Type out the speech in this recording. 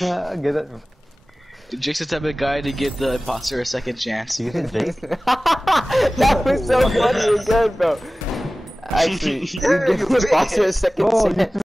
Get it? Jake's the type of guy to give the imposter a second chance. You didn't think that was so funny and good, bro. Actually, you give the imposter a second Oh, chance.